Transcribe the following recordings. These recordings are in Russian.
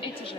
эти же.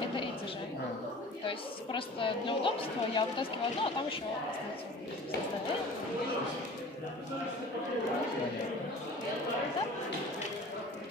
Это эти же. А, То есть просто для удобства я вытаскиваю одно, а там еще остальные. Да?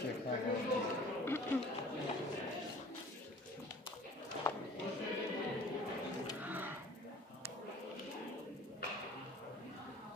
технологии.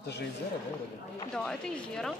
Это же Изера, да, вроде? Да, это Изера.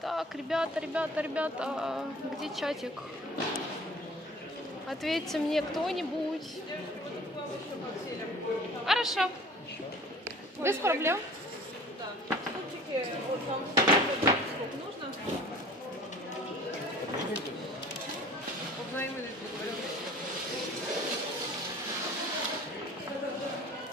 Так, ребята, ребята, ребята, где чатик? Ответьте мне кто-нибудь. Хорошо. Без проблем.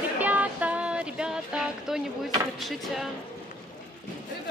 Ребята, ребята, кто-нибудь напишите.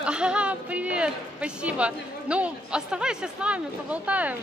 Ага, привет, спасибо. Ну, оставайся с нами, поболтаем.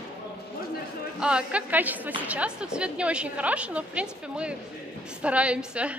А, как качество сейчас? Тут свет не очень хороший, но в принципе мы стараемся.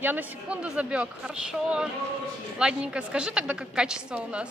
Я на секунду забег. Хорошо. Ладненько, скажи тогда, как качество у нас.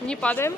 Не падаем.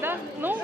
Всегда. Ну,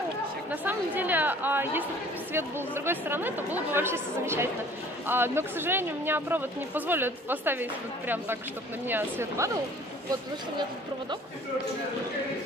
на самом деле, а, если бы свет был с другой стороны, то было бы вообще все замечательно. А, но, к сожалению, у меня провод не позволит поставить тут прям так, чтобы на меня свет падал. Вот, потому что у меня тут проводок.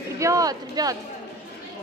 Ребят, ребят,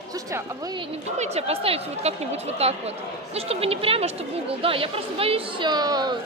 Слушайте, а вы не думаете поставить вот как-нибудь вот так вот? Ну, чтобы не прямо, чтобы угол, да. Я просто боюсь, э,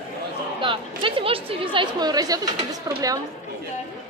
да. Кстати, можете вязать мою розеточку без проблем.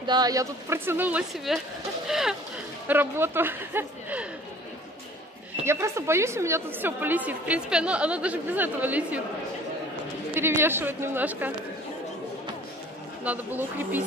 Да, я тут протянула себе работу. Я просто боюсь, у меня тут все полетит. В принципе, оно, оно даже без этого летит. Перевешивает немножко. Надо было укрепить.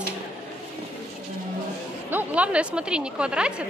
Ну, главное, смотри, не квадратит.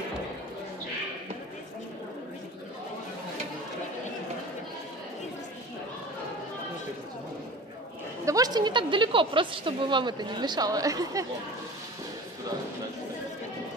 Да можете не так далеко, просто чтобы вам это не мешало.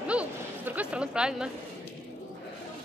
Ну, с другой стороны, правильно.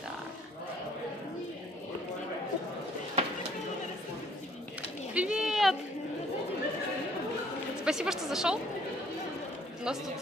Да. Привет! Спасибо, что зашел. У нас тут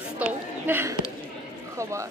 стол. Хоба.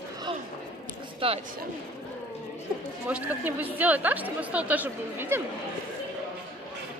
Кстати, может как-нибудь сделать так, чтобы стол тоже был виден?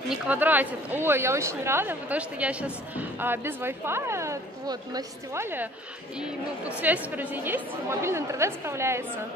не квадратит. Ой, я очень рада, потому что я сейчас а, без Wi-Fi вот, на фестивале. И ну, тут связь вроде есть, мобильный интернет справляется.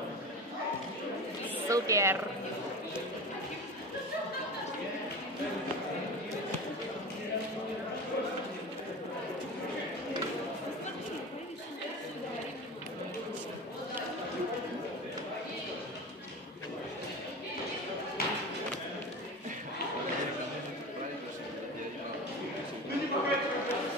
Супер!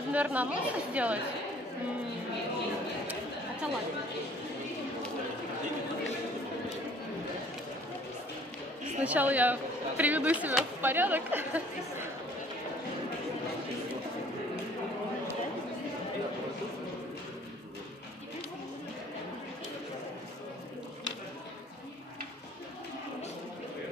Надо, наверное, анонсы сделать. Хотя ладно. Сначала я приведу себя в порядок.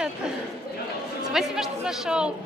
привет. Спасибо, что зашел.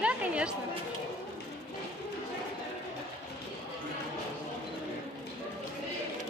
Да, конечно.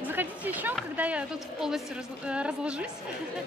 Заходите когда я тут полностью э, разложусь.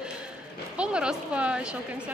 Полный рост пощелкаемся.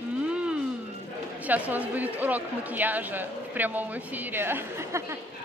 М, Сейчас у нас будет урок макияжа в прямом эфире.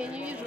я не вижу.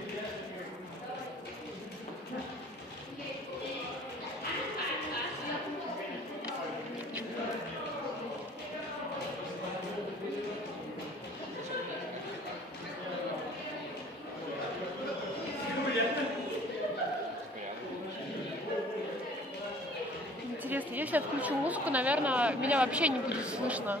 Интересно, если я включу музыку, наверное, меня вообще не будет слышно.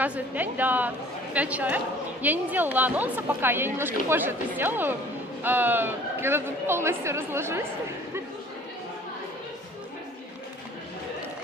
Мне показывает 5, да, 5 человек. Я не делала анонса пока, я немножко позже это сделаю, э, когда тут полностью разложусь.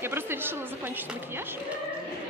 Я просто решила закончить макияж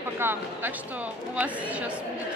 пока, так что у вас сейчас будет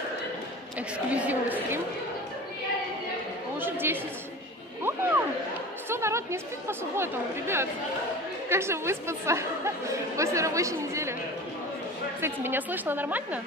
эксклюзивный стрим. А Уже 10. О, все, народ не спит по субботам, ребят. Как же выспаться после рабочей недели? Кстати, меня слышно нормально?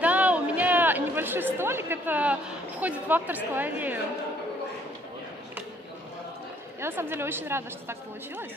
Да, у меня небольшой столик, это входит в авторскую аллею. Я на самом деле очень рада, что так получилось.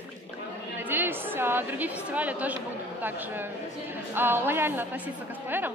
Надеюсь, а, другие фестивали тоже будут также а, лояльно относиться к косплеерам.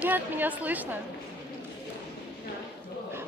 Ребят, меня слышно?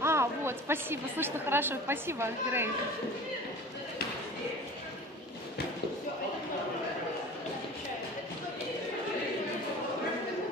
А, вот, спасибо, слышно хорошо, спасибо, Грей.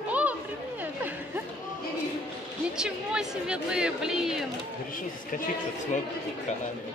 О, привет! Ничего себе ты, блин! Решил заскочить, что-то смотрю в канале.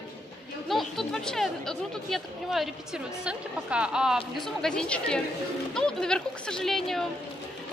Ну, тут вообще, ну, тут, я так понимаю, репетируют сценки пока, а внизу магазинчики. Ну, наверху, к сожалению,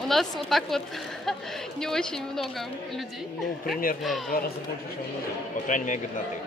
у нас вот так вот не очень много людей. Ну, примерно в два раза больше, чем нужно. По крайней мере, годноты.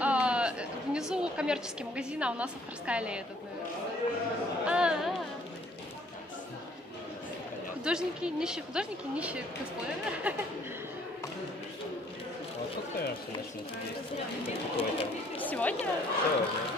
А, внизу коммерческий магазин, а у нас авторская аллея тут наверху. А, а. Художники, нищие художники, нищие косплееры. А что ты Сегодня.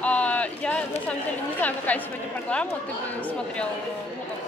а, я на самом деле не знаю, какая сегодня программа. Ты бы смотрел ну, как,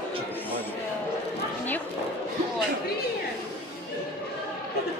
них. Вот.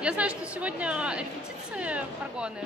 Я знаю, что сегодня репетиции Фаргоны.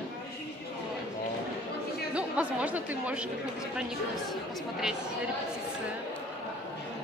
Ну, возможно, ты можешь как-нибудь проникнуть и посмотреть репетиции.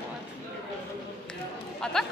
Вот. А так?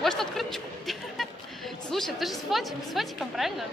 Может, открыточку? Слушай, ты же с, фотик, с фотиком, правильно?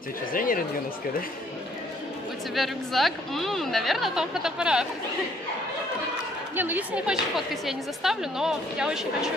У тебя что, зрение рентгеновское, да? У тебя рюкзак? М, наверное, там фотоаппарат. Не, ну если не хочешь фоткать, я не заставлю, но я очень хочу...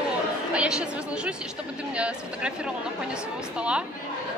А я сейчас разложусь, и чтобы ты меня сфотографировал на фоне своего стола.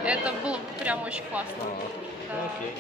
Это было бы прям очень классно. А, ну окей.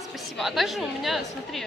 Спасибо. А также у меня, смотри,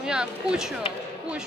у меня кучу, кучу,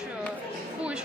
кучу,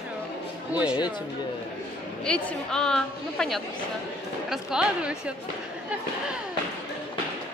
кучу. Не, этим я... Этим, а, ну понятно все. Раскладываю все тут.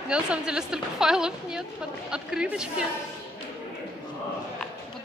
У меня на самом деле столько файлов нет, под открыточки.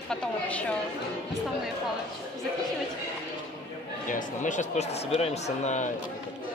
Потом еще основные файлы запихивать. Ясно. Мы сейчас просто собираемся на,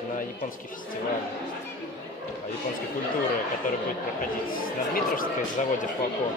на японский фестиваль а, японской культуры, который будет проходить на Дмитровской заводе Флакон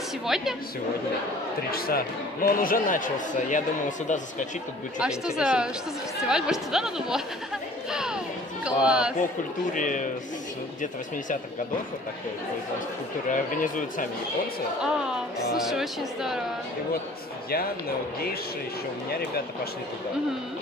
Сегодня? сегодня. Три часа. Но он уже начался. Я думаю, сюда заскочить, тут будет что-то А что за, что за фестиваль? Может, туда надо было? Класс. по культуре с где-то 80-х годов, вот такой, по японской культуре, организуют сами японцы. А, слушай, очень здорово. И вот я, на гейши, еще у меня ребята пошли туда. Мгм.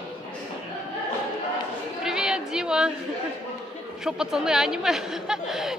Привет, Дима. Что, пацаны, аниме?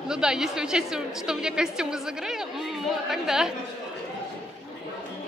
Ну да, если учесть, что у меня костюм из игры, тогда.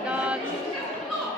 А,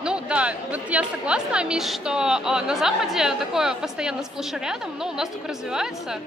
Ну да, вот я согласна, Миш, что а, на Западе такое постоянно сплошь и рядом, но у нас только развивается.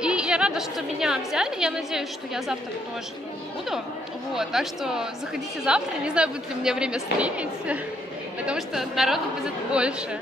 И я рада, что меня взяли, я надеюсь, что я завтра тоже буду. Вот, так что заходите завтра, не знаю, будет ли меня время стримить, потому что народу будет больше.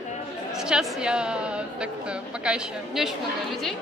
Сейчас я так-то пока еще не очень много людей.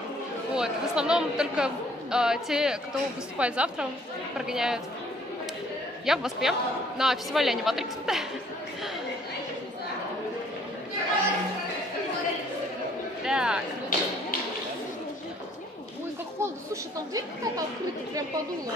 Вот, в основном только а, те, кто выступает завтра, прогоняют. Я в Москве на фестивале Аниматрикс. Так. Ой, как холодно. Слушай, там дверь какая-то открыта, прям подуло.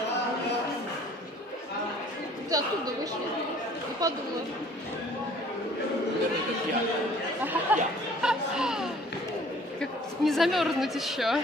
Ты оттуда вышел и подуло. Как не замерзнуть еще.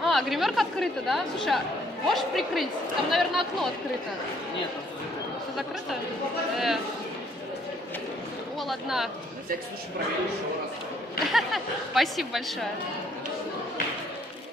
А, гримерка открыта, да? Слушай, а можешь прикрыть? Там, наверное, окно открыто. Нет. Все закрыто? Э. Холодно. Спасибо большое.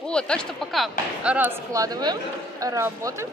Вот, так что пока раскладываем, работаем.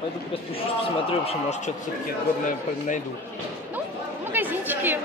Пойду пока спущусь, посмотрю, вообще, может, что-то все-таки годное найду. Ну, магазинчики.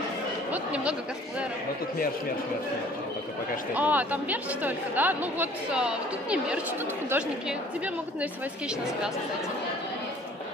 Вот немного косплееров. Но тут мерч, мерч, мерч, мерч. Пока, пока что. А, там мерч только, да? Ну вот, а, тут не мерч, тут художники. Тебе могут нарисовать скетч на себя, кстати.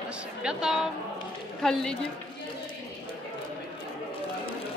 Наши ребята, коллеги.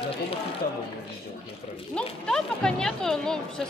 Знакомых не там можно сделать, не. Ну, да, пока нету, ну, сейчас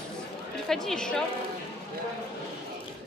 приходи еще.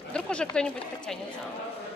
Вдруг уже кто-нибудь потянется.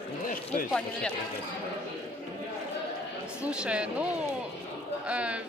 Не знаешь, кто Ну, в есть? плане, здесь? Слушай, ну, э,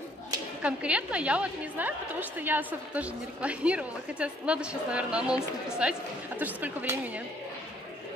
конкретно я вот не знаю, потому что я особо тоже не рекламировала. Хотя надо сейчас, наверное, анонс написать. А то что сколько времени?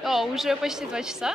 О, уже почти два часа.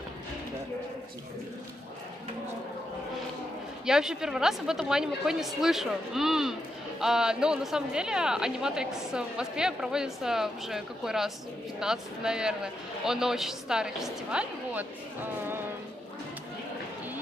Я вообще первый раз об этом аниме-коне слышу. М. А, ну, на самом деле, Аниматрикс в Москве проводится уже какой раз? 15, наверное. Он очень старый фестиваль, вот. А,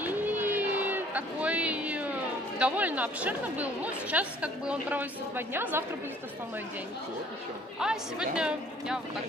И такой э, довольно обширно был. Ну, сейчас как бы он проводится два дня, завтра будет основной день. А сегодня я вот так.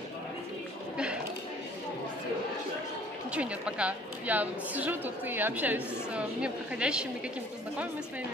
Ничего нет пока. Я вот сижу тут и общаюсь с э, мимо проходящими какими-то знакомыми своими.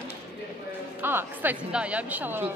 А, кстати, да, я обещала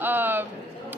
а,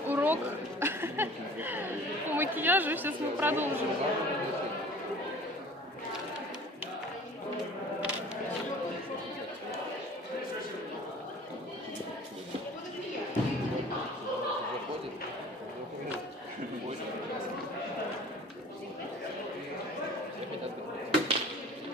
урок по макияжу. Сейчас мы продолжим.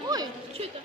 Ой, что это?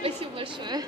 Спасибо большое.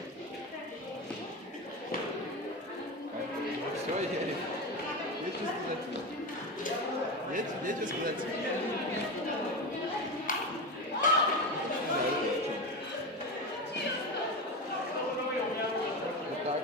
Все, Ярик. Нечего сказать. Нечего, нечего сказать. Вот так.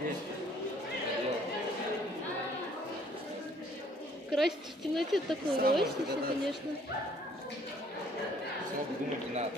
Есть. Такое Самое удовольствие, конечно. Особо думать не надо.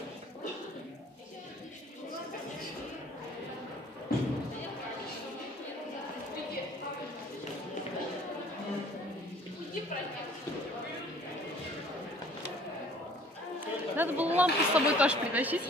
Надо было лампу с собой тоже притащить.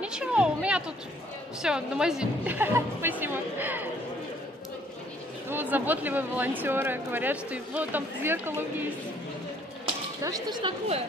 Ничего, у меня тут все на мази. Спасибо. Вот заботливые волонтеры говорят, что вот там зеркало есть. Да что ж такое?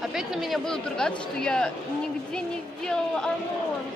Опять на меня будут ругаться, что я нигде не сделала анонс.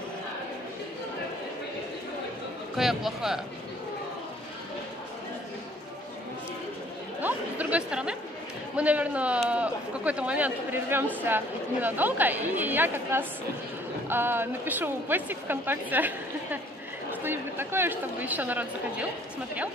Какая я плохая. Но, с другой стороны, мы, наверное, в какой-то момент прервемся ненадолго, и я как раз а, напишу постик ВКонтакте, что-нибудь такое, чтобы еще народ заходил, смотрел.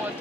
Вот.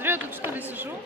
Зря я тут что ли сижу.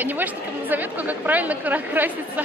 Анимешникам на заметку, как правильно кра- краситься.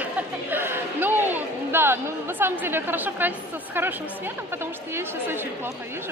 Ну, да, ну на самом деле хорошо краситься с хорошим светом, потому что я сейчас очень плохо вижу.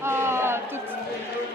А, тут,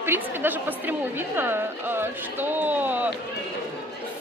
в принципе, даже по стриму видно, а, что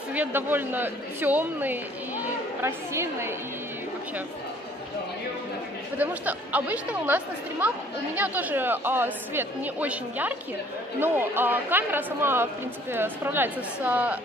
свет довольно темный и рассеянный, и вообще Потому что обычно у нас на стримах у меня тоже а, свет не очень яркий, но а, камера сама, в принципе, справляется с а,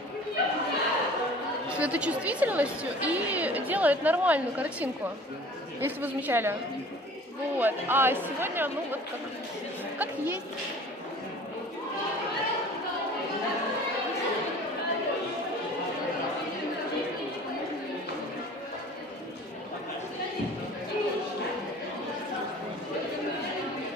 светочувствительностью и делает нормальную картинку, если вы замечали. Вот. А сегодня, ну вот как, как есть.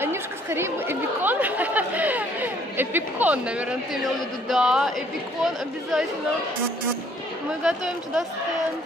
Анюшка, скорее бы эпикон. Эпикон, наверное, ты имел в виду. Да, эпикон обязательно. Мы готовим туда стенд.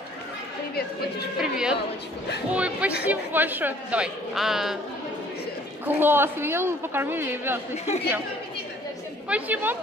Привет, хочешь? Привет. Ой, спасибо большое. Давай. А, класс, меня покормили, ребят. спасибо.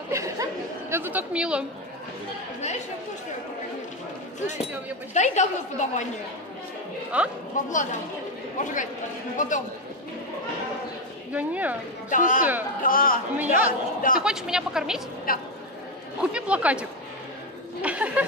Это так мило. Знаешь, я кушаю. Слушай, дай давно подавание. А? Бабла. Можно говорить, потом. Да не. В Да, смысле? да, Меня? да, Ты хочешь меня покормить? Да. Купи плакатик.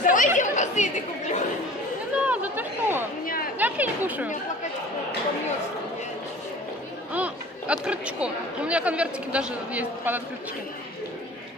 Давайте я простые ты куплю. Не надо, ты что? У меня, Я вообще не у кушаю. меня плакатик помётся. М, Открыточку. У меня конвертики даже есть под открыточки.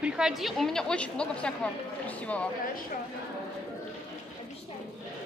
Приходи, у меня очень много всякого красивого. Хорошо.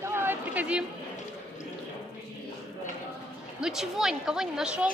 Давай, приходи. Ну чего, никого не нашел?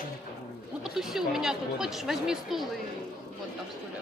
Ну потуси у меня тут. Хочешь, возьми стул и вот там стулья.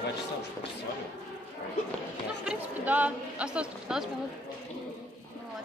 Два часа уже почти свалю. Ну, в принципе, да. Осталось 15 минут. Вот.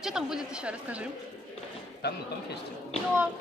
Что там будет еще, расскажи. Там, на том фесте. Да.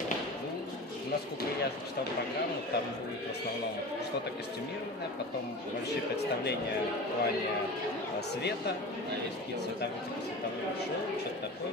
Ну, насколько я читал программу, там будет в основном что-то костюмированное, потом большие представления в плане э, света, есть какие-то световые, типа световое шоу, что-то такое.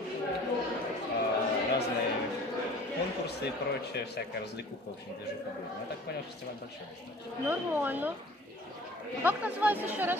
А, разные конкурсы и прочее, всякая развлекуха очень движуха будет. Но я так понял, фестиваль большой. Нормально. А как называется еще раз?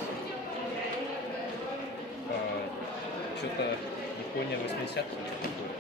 А, что-то Япония 80-х.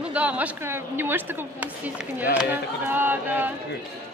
Ну да, Машка не может такого пропустить, конечно. Да, я такой, да, да.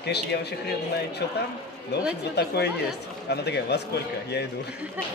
Конечно, я вообще хрен знаю, что там, но в общем, Давайте вот такое посмотрим. есть. Она такая, во сколько? Я иду.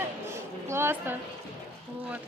Классно. Вот.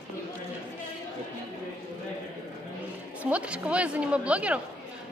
Смотришь кого из аниме-блогеров?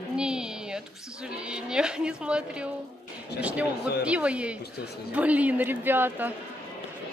Нет, к сожалению, не смотрю. Вишневого пива ей. Блин, ребята.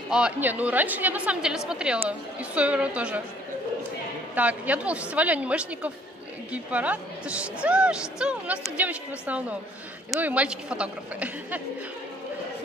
А, не, ну раньше я на самом деле смотрела. И Сойеру тоже. Так, я думал, фестиваль анимешников гей-парад. Что, что? У нас тут девочки в основном. Ну и мальчики-фотографы.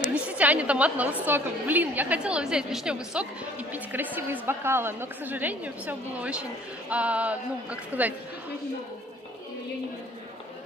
Несите Ане томатного сока. Блин, я хотела взять вишневый сок и пить красиво из бокала, но, к сожалению, все было очень, а, ну, как сказать...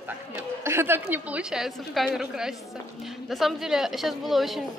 Так, нет, так не получается в камеру краситься. На самом деле, сейчас было очень...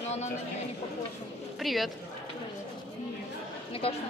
Но она на нее не похожа. Привет. Мне кажется,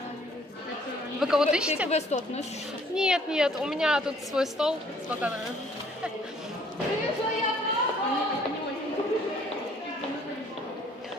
Вы кого-то ты ищете? к Весту относишься? Нет, нет, у меня тут свой стол с плакатами.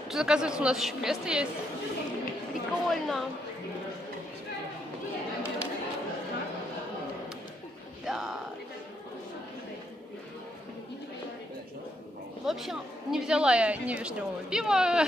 Тут, оказывается, у нас еще квесты есть. Прикольно. Да. В общем, не взяла я ни вишневого пива.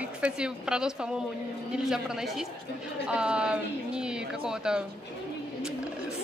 И, кстати, продос, по-моему, нельзя проносить. А, ни какого-то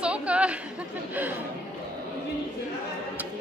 сока.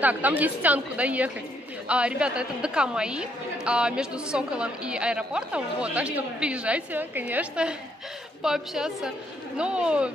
Так, там есть стян, куда ехать. А, ребята, это ДК мои а, между Соколом и аэропортом. Вот, так что приезжайте, конечно, пообщаться. Но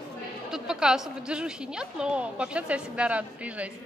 тут пока особо движухи нет, но пообщаться я всегда рада. Приезжайте.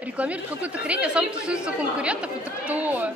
Рекламирует какую-то хрень, а сам тусуется конкурентов. Это кто?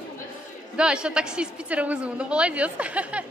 Да, сейчас такси из Питера вызову. Ну, молодец.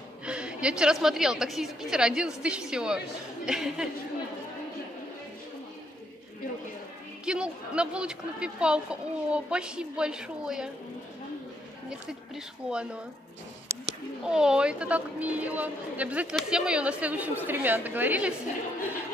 Я вчера смотрела, такси из Питера 11 тысяч всего. Кинул на булочку на пипалку. О, спасибо большое. Мне, кстати, пришло оно. О, это так мило. Я обязательно съем ее на следующем стриме. Договорились?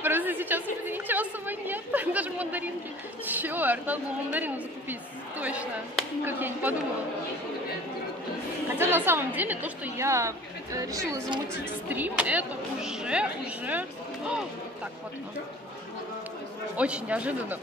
Просто сейчас ничего особо нет. Даже мандаринки. Черт, надо было мандарину закупить. Точно. Как я не подумала. Хотя на самом деле то, что я э, решила замутить стрим, это уже, уже... так, вот. Очень неожиданно.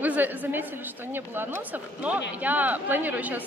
Вы за заметили, что не было анонсов, но я планирую сейчас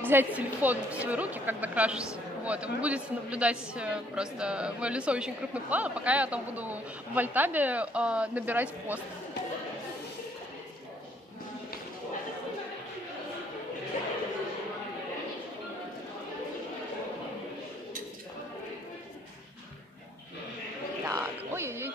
взять телефон в свои руки, когда крашусь. Вот, и вы будете наблюдать э, просто мое лицо очень крупным планом, пока я там буду в Альтабе э, набирать пост. Так, ой-ой-ой.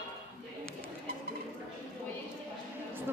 С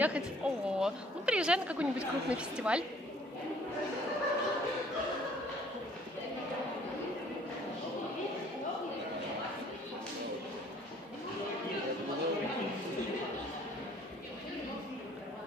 Новокузнецка долго ехать. О, ну приезжай на какой-нибудь крупный фестиваль.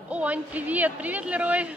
О, Ань, привет! Привет, Лерой!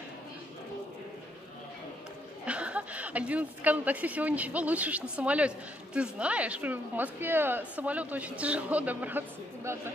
11 к на такси всего ничего лучше, что на самолете. Ты знаешь, в Москве самолет очень тяжело добраться куда-то.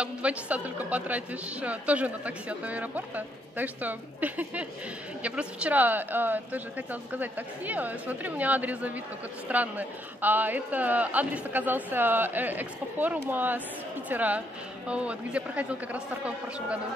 Там два часа только потратишь э, тоже на такси от аэропорта. Так что я просто вчера э, тоже хотела заказать такси. Смотрю, у меня адрес забит какой-то странный. А это адрес оказался э, экспофорума с Питера, вот, где проходил как раз Старков в прошлом году.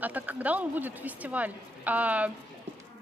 А так когда он будет фестиваль? А,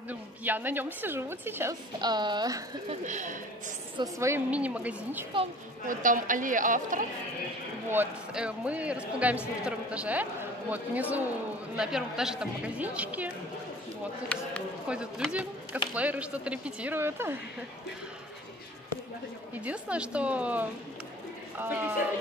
ну, я на нем сижу вот сейчас а, со своим мини-магазинчиком. Вот там аллея авторов. Вот. Э, Мы располагаемся на втором этаже. Вот внизу на первом этаже там магазинчики. Вот тут ходят люди, косплееры что-то репетируют. Единственное, что а,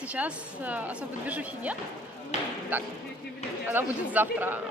сейчас а, особо движухи нет. Так, она будет завтра.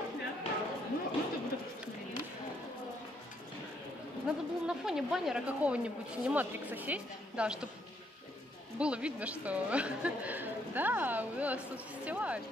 Надо было на фоне баннера какого-нибудь аниматрикса сесть, да, чтобы было видно, что да, у нас тут фестиваль.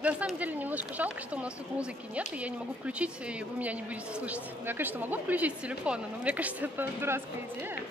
На самом деле немножко жалко, что у нас тут музыки нет, и я не могу включить, и вы меня не будете слышать. Я, конечно, могу включить с телефона, но мне кажется, это дурацкая идея.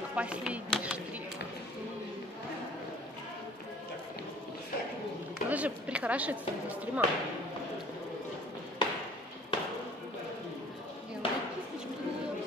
Так, последний прихорошиться для стрима. Блин, у меня кисточки нет.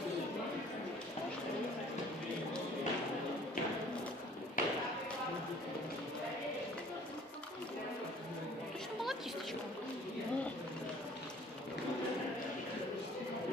Точно была кисточка.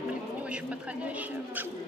Блин, не очень подходящая.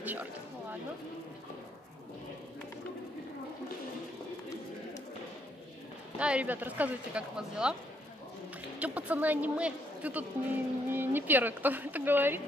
Черт. Ладно. Да, ребята, рассказывайте, как у вас дела. Че, пацаны, аниме? Ты тут не, не- не первый, кто это говорит.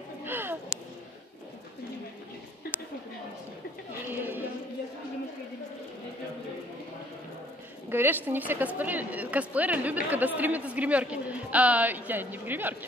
Говорят, что не все косплееры, косплееры любят, когда стримят из гримерки. А, я не в гримерке.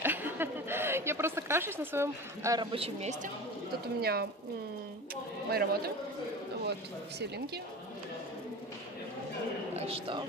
Я просто крашусь на своем э, рабочем месте. Тут у меня мои работы. Вот, все линки. Так что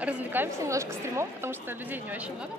развлекаемся немножко стримом, потому что людей не очень много.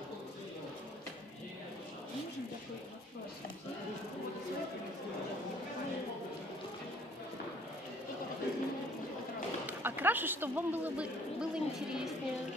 А крашу, чтобы вам было бы было интереснее.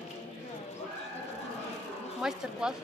Мастер-класс.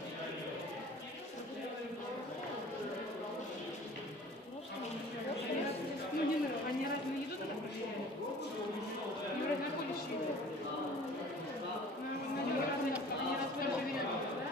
Ну, не надо. Они разве на еду тогда пошли? Ну, разве ходишь еду? Ну, они разве они разве проверяют, да?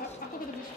А а сколько ты будешь?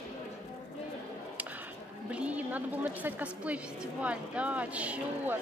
Написать косплей-фестиваль. Да, черт.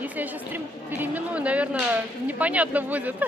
Если я сейчас стрим переименую, наверное, непонятно будет.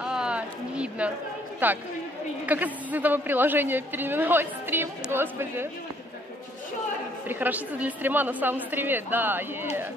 А, не видно. Так, как из этого приложения переименовать стрим? Господи. Прихорошиться для стрима на самом стриме, да, е.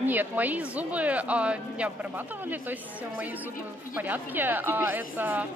Нет, мои зубы а, не обрабатывали, то есть мои зубы в порядке, а это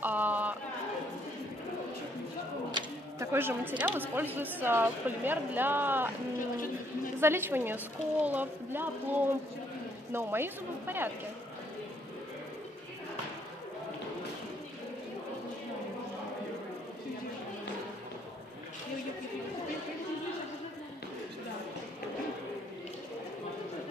а, такой же материал используется полимер для залечивания сколов, для пломб. Но мои зубы в порядке.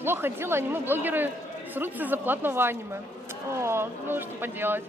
Плохо дело, аниме-блогеры срутся из-за платного аниме. О, ну что поделать.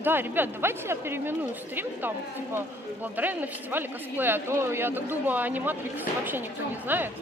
Да, ребят, давайте я переименую стрим там, типа, Бладрейн на фестивале косплея, а то, я так думаю, аниматрикс вообще никто не знает.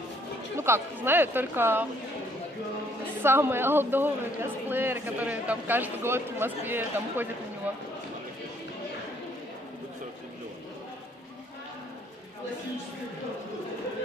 Ну как, знают только самые олдовые косплееры, которые там каждый год в Москве там ходят на него.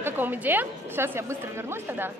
Как вам идея? Сейчас я быстро вернусь тогда.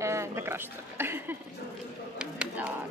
Э, докрашу только. Так.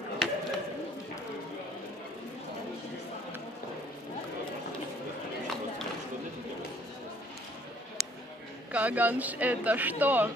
Каганш это что?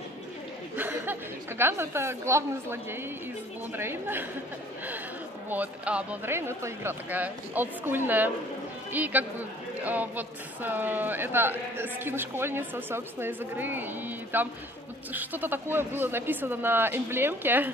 Каган это главный злодей из Бладрейна. Вот. А Бладрейн это игра такая олдскульная. И как бы вот э, это скин школьница, собственно, из игры. И там вот что-то такое было написано на эмблемке.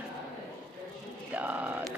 Так.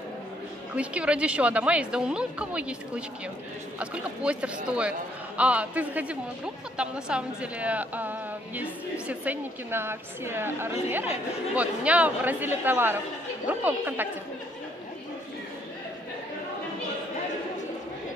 Клычки вроде еще Адама есть. Да ну у кого есть клычки? А сколько постер стоит? А, ты заходи в мою группу, там на самом деле а, есть все ценники на все размеры. Вот, у меня в разделе товаров. Группа ВКонтакте.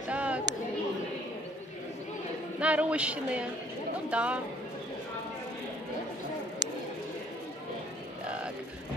Так. Нарощенные. Ну да.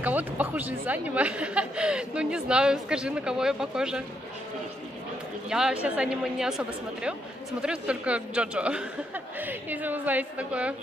Кого-то похоже из аниме. ну не знаю, скажи, на кого я похожа. Я сейчас аниме не особо смотрю. Смотрю только Джоджо. Если вы знаете такое.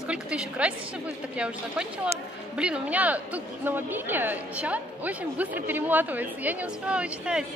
Сколько ты еще красишься будет, так я уже закончила. Блин, у меня тут на мобильке чат очень быстро перематывается. Я не успеваю читать.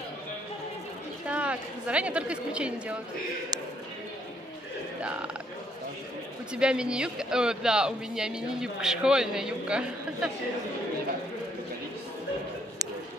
Так, заранее только исключение делают. Так. У тебя мини-юбка? О, да, у меня мини-юбка, школьная юбка.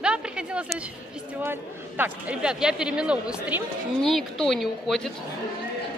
Да, приходи на следующий фестиваль. Так, ребят, я переименовываю стрим. Никто не уходит.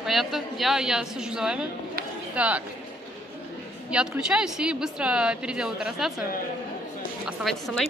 Понятно? Я, я сижу за вами. Так. Я отключаюсь и быстро переделаю трансляцию. Оставайтесь со мной.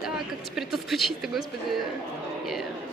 Так, как теперь это включить-то, господи? Yeah.